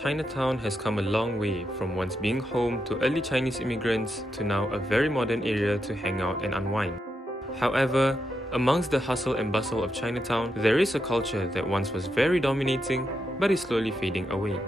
Chinatown has come a long way from once being home to early Chinese immigrants to now a very modern area to hang out and unwind. However, amongst the hustle and bustle of Chinatown, there is a culture that once was very dominating but is slowly fading away.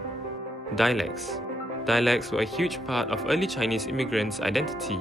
Dialects. Dialects were a huge part of early Chinese immigrants' identity.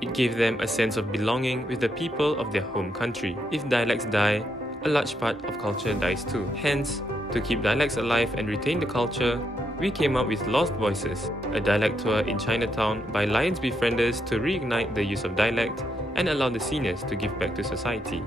It gave them a sense of belonging with the people of their home country. If dialects die, a large part of culture dies too. Hence, to keep dialects alive and retain the culture, we came up with Lost Voices, a dialect tour in Chinatown by Lions Befrienders to reignite the use of dialect and allow the seniors to give back to society.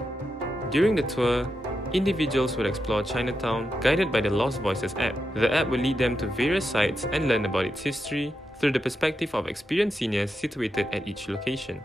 During the tour, individuals would explore Chinatown guided by the Lost Voices app. The app will lead them to various sites and learn about its history through the perspective of experienced seniors situated at each location.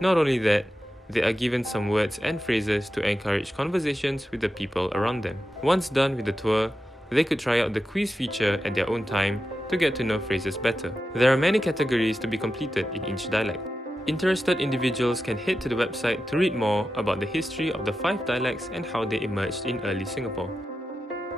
Not only that, they are given some words and phrases to encourage conversations with the people around them. Once done with the tour, they could try out the quiz feature at their own time to get to know phrases better. There are many categories to be completed in each dialect. Interested individuals can head to the website to read more about the history of the five dialects and how they emerged in early Singapore.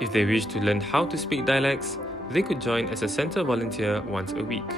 If they wish to learn how to speak dialects, they could join as a centre volunteer once a week.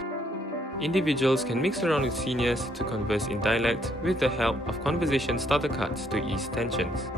Individuals can mix around with seniors to converse in dialect with the help of conversation starter cards to ease tensions.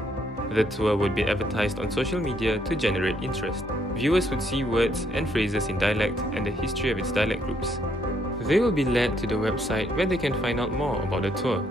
The tour would be advertised on social media to generate interest. Viewers would see words and phrases in dialect and the history of its dialect groups. They will be led to the website where they can find out more about the tour.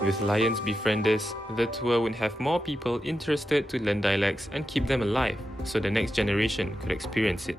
With Lions Befrienders, the tour would have more people interested to learn dialects and keep them alive so the next generation could experience it.